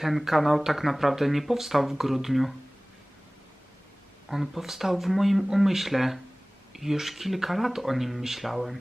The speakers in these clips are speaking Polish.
Ten kanał tak naprawdę nie powstał w grudniu. On powstał w moim umyśle. Już kilka lat o nim myślałem.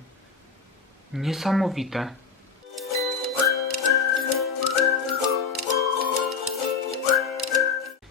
Niesamowite.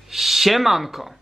Siemanko!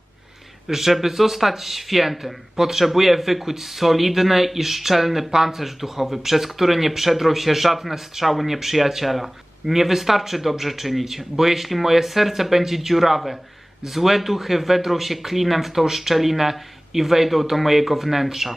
Żeby zostać świętym, potrzebuję wykuć solidny i szczelny pancerz duchowy, przez który nie przedrą się żadne strzały nieprzyjaciela. Nie wystarczy dobrze czynić, bo jeśli moje serce będzie dziurawe, złe duchy wedrą się klinem w tą szczelinę i wejdą do mojego wnętrza.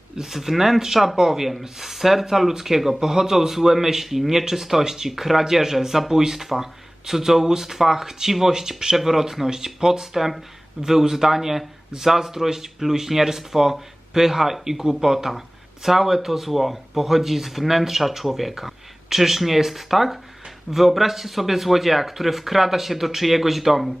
Z wnętrza bowiem, z serca ludzkiego pochodzą złe myśli, nieczystości, kradzieże, zabójstwa, cudzołóstwa, chciwość, przewrotność, podstęp, wyuzdanie, zazdrość, bluźnierstwo, pycha i głupota. Całe to zło pochodzi z wnętrza człowieka. Czyż nie jest tak? Wyobraźcie sobie złodzieja, który wkrada się do czyjegoś domu,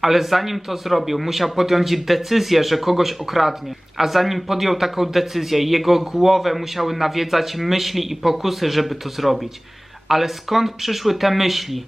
ale zanim to zrobił, musiał podjąć decyzję, że kogoś okradnie. A zanim podjął taką decyzję, jego głowę musiały nawiedzać myśli i pokusy, żeby to zrobić. Ale skąd przyszły te myśli?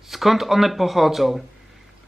Skąd one pochodzą?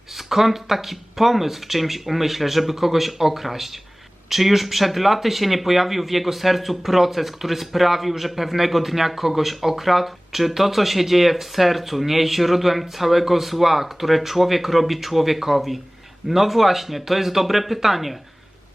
Skąd taki pomysł w czyimś umyśle, żeby kogoś okraść? Czy już przed laty się nie pojawił w jego sercu proces, który sprawił, że pewnego dnia kogoś okradł? Czy to, co się dzieje w sercu, nie jest źródłem całego zła, które człowiek robi człowiekowi? No właśnie, to jest dobre pytanie.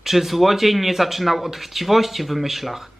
Czy złodziej nie zaczynał od chciwości w myślach?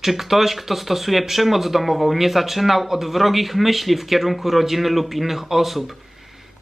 Czy ktoś, kto stosuje przemoc domową, nie zaczynał od wrogich myśli w kierunku rodziny lub innych osób?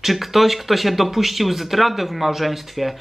Czy ktoś, kto się dopuścił zdrady w małżeństwie,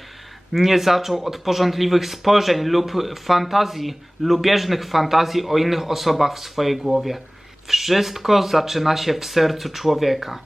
nie zaczął od porządliwych spojrzeń lub fantazji, lubieżnych fantazji o innych osobach w swojej głowie? Wszystko zaczyna się w sercu człowieka.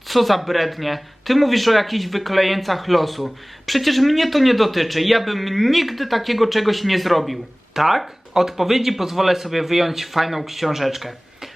Co za brednie. Ty mówisz o jakichś wyklejeńcach losu. Przecież mnie to nie dotyczy. Ja bym nigdy takiego czegoś nie zrobił. Tak? Odpowiedzi pozwolę sobie wyjąć fajną książeczkę.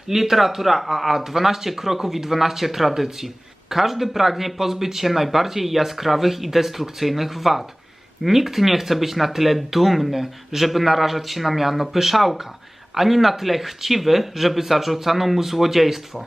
Literatura AA 12 kroków i 12 tradycji. Każdy pragnie pozbyć się najbardziej jaskrawych i destrukcyjnych wad. Nikt nie chce być na tyle dumny, żeby narażać się na miano pyszałka, ani na tyle chciwy, żeby zarzucano mu złodziejstwo.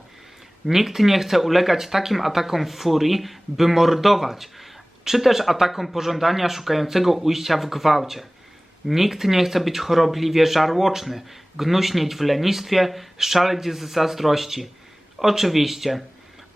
Nikt nie chce ulegać takim atakom furii, by mordować, czy też atakom pożądania szukającego ujścia w gwałcie. Nikt nie chce być chorobliwie żarłoczny, gnuśnieć w lenistwie, szaleć z zazdrości. Oczywiście,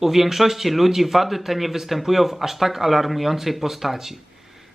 u większości ludzi wady te nie występują w aż tak alarmującej postaci.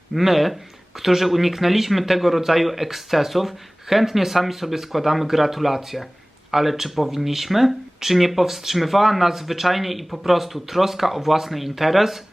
My, którzy uniknęliśmy tego rodzaju ekscesów, chętnie sami sobie składamy gratulacje. Ale czy powinniśmy? Czy nie powstrzymywała nas zwyczajnie i po prostu troska o własny interes?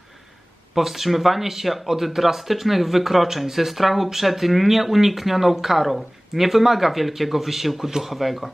Powstrzymywanie się od drastycznych wykroczeń ze strachu przed nieuniknioną karą nie wymaga wielkiego wysiłku duchowego.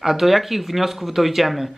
A do jakich wniosków dojdziemy,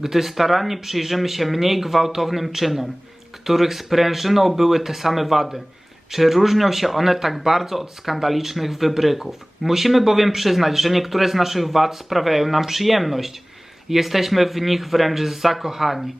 gdy starannie przyjrzymy się mniej gwałtownym czynom, których sprężyną były te same wady? Czy różnią się one tak bardzo od skandalicznych wybryków? Musimy bowiem przyznać, że niektóre z naszych wad sprawiają nam przyjemność. Jesteśmy w nich wręcz zakochani.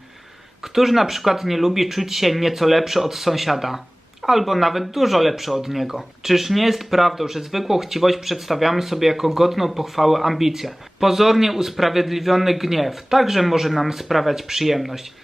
Któż na przykład nie lubi czuć się nieco lepszy od sąsiada? Albo nawet dużo lepszy od niego. Czyż nie jest prawdą, że zwykłą chciwość przedstawiamy sobie jako godną pochwały ambicję? Pozornie usprawiedliwiony gniew także może nam sprawiać przyjemność.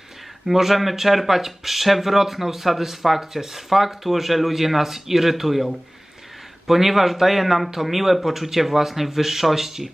Możemy czerpać przewrotną satysfakcję z faktu, że ludzie nas irytują, ponieważ daje nam to miłe poczucie własnej wyższości.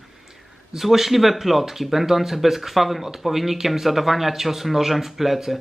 Złośliwe plotki, będące bezkrwawym odpowiednikiem zadawania ciosu nożem w plecy,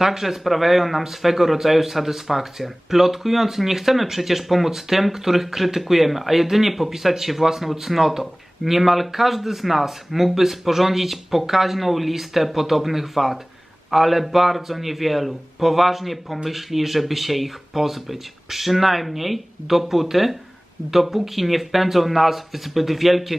także sprawiają nam swego rodzaju satysfakcję. Plotkując, nie chcemy przecież pomóc tym, których krytykujemy, a jedynie popisać się własną cnotą. Niemal każdy z nas mógłby sporządzić pokaźną listę podobnych wad, ale bardzo niewielu poważnie pomyśli, żeby się ich pozbyć. Przynajmniej dopóty, dopóki nie wpędzą nas w zbyt wielkie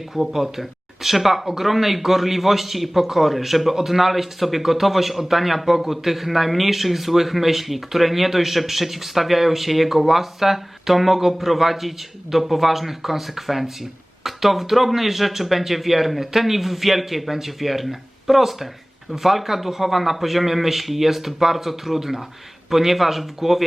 kłopoty. Trzeba ogromnej gorliwości i pokory, żeby odnaleźć w sobie gotowość oddania Bogu tych najmniejszych złych myśli, które nie dość, że przeciwstawiają się Jego łasce, to mogą prowadzić do poważnych konsekwencji. Kto w drobnej rzeczy będzie wierny, ten i w wielkiej będzie wierny. Proste. Walka duchowa na poziomie myśli jest bardzo trudna, ponieważ w głowie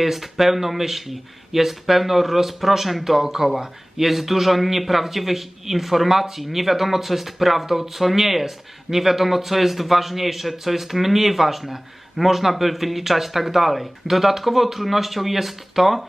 jest pełno myśli, jest pełno rozproszeń dookoła, jest dużo nieprawdziwych informacji, nie wiadomo co jest prawdą, co nie jest, nie wiadomo co jest ważniejsze, co jest mniej ważne. Można by wyliczać tak dalej. Dodatkową trudnością jest to,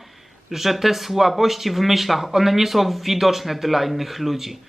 że te słabości w myślach, one nie są widoczne dla innych ludzi.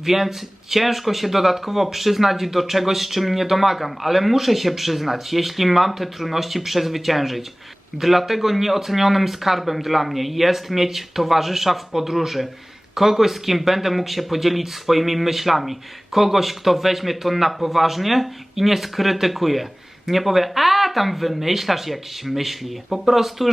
Więc ciężko się dodatkowo przyznać do czegoś, czym nie domagam, ale muszę się przyznać, jeśli mam te trudności przezwyciężyć. Dlatego nieocenionym skarbem dla mnie jest mieć towarzysza w podróży. Kogoś, z kim będę mógł się podzielić swoimi myślami. Kogoś, kto weźmie to na poważnie i nie skrytykuje. Nie powie, a tam wymyślasz jakieś myśli. Po prostu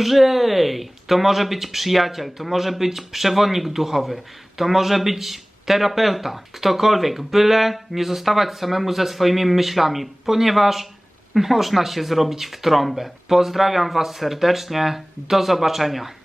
żyj. To może być przyjaciel, to może być przewodnik duchowy, to może być terapeuta, ktokolwiek, byle nie zostawać samemu ze swoimi myślami, ponieważ można się zrobić w trąbę. Pozdrawiam Was serdecznie, do zobaczenia.